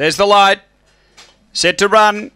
There's the light. Set to run.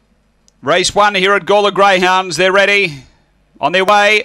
Race one here at Gawler Greyhounds. They're ready. On their way.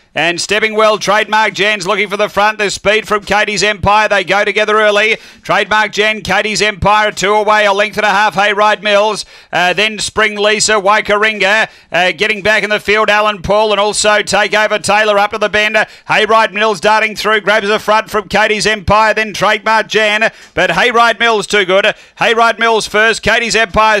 And stepping well, Trademark Jen's looking for the front. There's speed from Katie's Empire. They go together early. Trademark Jen, Katie's Empire, two away, a length and a half. Hayride Mills. Uh, then Spring Lisa, Waikaringa. Uh, getting back in the field, Alan Paul, and also take over Taylor up to the bend. Hayride Mills darting through, grabs the front from Katie's Empire, then Trademark Jan. But Hayride Mills too good. Hayride Mills first, Katie's Empire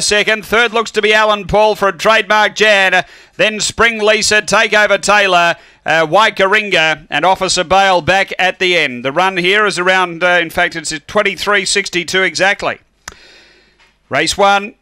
second. Third looks to be Alan Paul for a Trademark Jan. Then Spring Lisa, take over Taylor uh, Waikaringa and Officer Bale back at the end. The run here is around, uh, in fact, it's 23.62 exactly. Race one,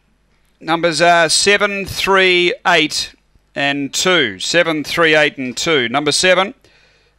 numbers are 7, 3, 8 and 2. 7, 3, 8 and 2. Number 7,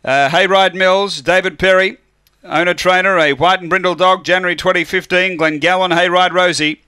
uh, Hayride Mills, David Perry, owner trainer, a white and brindle dog, January 2015, Glengallen Hayride Rosie.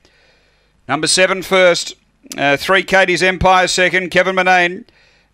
Number 7 first, uh, 3 Katie's Empire second, Kevin Manane.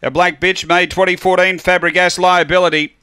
A Black Bitch, May 2014, Fabregas Liability.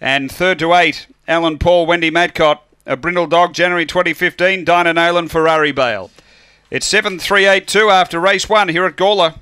And third to eight, Alan Paul, Wendy Matcott. A Brindle Dog, January 2015, Dinah Nolan, Ferrari Bale. It's 7382 after race one here at Gawler.